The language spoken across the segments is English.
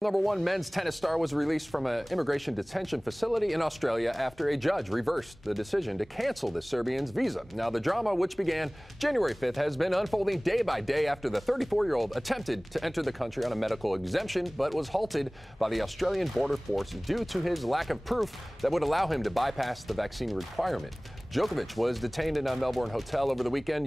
Number one men's tennis star was released from an immigration detention facility in Australia after a judge reversed the decision to cancel the Serbian's visa. Now, the drama, which began January 5th, has been unfolding day by day after the 34 year old attempted to enter the country on a medical exemption but was halted by the Australian Border Force due to his lack of proof that would allow him to bypass the vaccine requirement. Djokovic was detained in a Melbourne hotel over the weekend,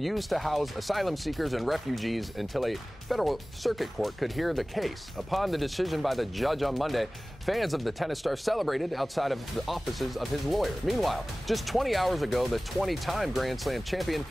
used to house asylum seekers and refugees until a federal circuit court could hear the case. Upon the decision by the judge on Monday, fans of the tennis star celebrated outside of the offices of his lawyer. Meanwhile, just 20 hours ago, the 20 time Grand Slam champion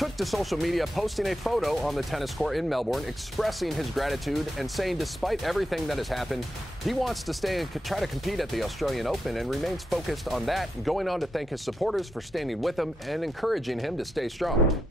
took to social media posting a photo on the tennis court in Melbourne expressing his gratitude and saying despite everything that has happened, he wants to stay and try to compete at the Australian Open and remains focused on that, going on to thank his supporters for standing with him and encouraging him to stay strong.